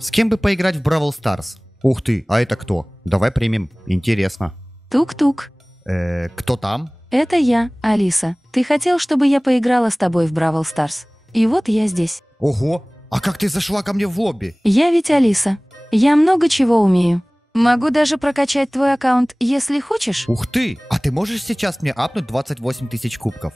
С кем бы поиграть в Brawl Stars? Ух ты, а это кто? Давай примем. Интересно. Тук-тук. Э, кто там? Это я, Алиса. Ты хотел, чтобы я поиграла с тобой в Brawl Stars. И вот я здесь. Ого, а как ты зашла ко мне в лобби? Я ведь Алиса. Я много чего умею. Могу даже прокачать твой аккаунт, если хочешь. Ух ты, а ты можешь сейчас мне апнуть 28 тысяч кубков?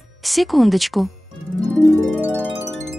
Секундочку.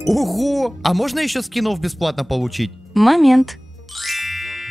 Ого, а можно еще скинов бесплатно получить? Момент.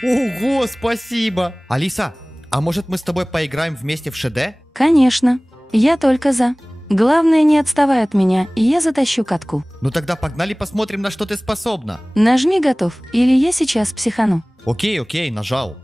Ого, спасибо. Алиса, а может мы с тобой поиграем вместе в ШД? Конечно. Я только за. Главное, не отставай от меня, и я затащу катку. Ну тогда погнали посмотрим, на что ты способна. Нажми «Готов», или я сейчас психану. Окей, окей, нажал.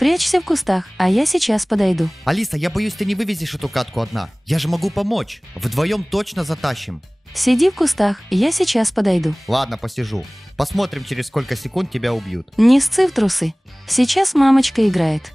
Спрячься в кустах, а я сейчас подойду. Алиса, я боюсь, ты не вывезешь эту катку одна. Я же могу помочь. Вдвоем точно затащим. Сиди в кустах, я сейчас подойду. Ладно, посижу. Посмотрим, через сколько секунд тебя убьют. Не сцы в трусы. Сейчас мамочка играет.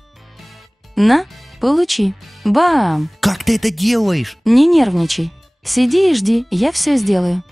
На, получи. Бам! Как ты это делаешь? Не нервничай. Сиди и жди, я все сделаю.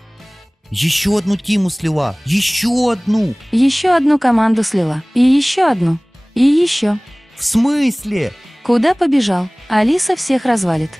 Еще одну Тиму слила. Еще одну. Еще одну команду слила. И еще одну. И еще. В смысле? Куда побежал? Алиса всех развалит.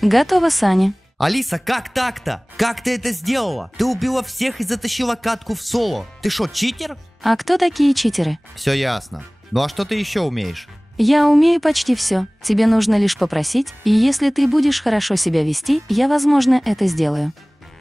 Готово, Саня. Алиса, как так-то? Как ты это сделала? Ты убила всех и затащила катку в соло. Ты что, читер? А кто такие читеры? Все ясно. Ну а что ты еще умеешь? Я умею почти все. Тебе нужно лишь попросить, и если ты будешь хорошо себя вести, я, возможно, это сделаю.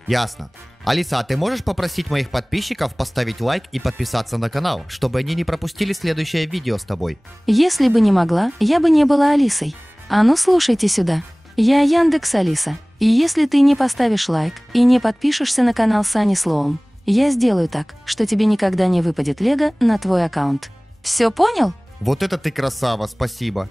Ясно. Алиса, а ты можешь попросить моих подписчиков поставить лайк и подписаться на канал, чтобы они не пропустили следующее видео с тобой? Если бы не могла, я бы не была Алисой. А ну слушайте сюда. Я Яндекс Алиса. И если ты не поставишь лайк и не подпишешься на канал Сани Слоун, я сделаю так, что тебе никогда не выпадет лего на твой аккаунт. Все понял? Вот это ты красава, спасибо.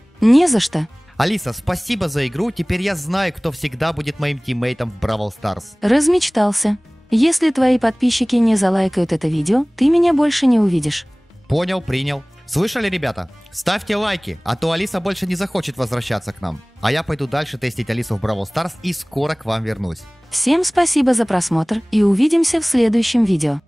Не за что. Алиса, спасибо за игру, теперь я знаю, кто всегда будет моим тиммейтом в Бравл Старс. Размечтался. Если твои подписчики не залайкают это видео, ты меня больше не увидишь. Понял, принял. Слышали, ребята? Ставьте лайки, а то Алиса больше не захочет возвращаться к нам. А я пойду дальше тестить Алису в Бравл Старс и скоро к вам вернусь. Всем спасибо за просмотр и увидимся в следующем видео.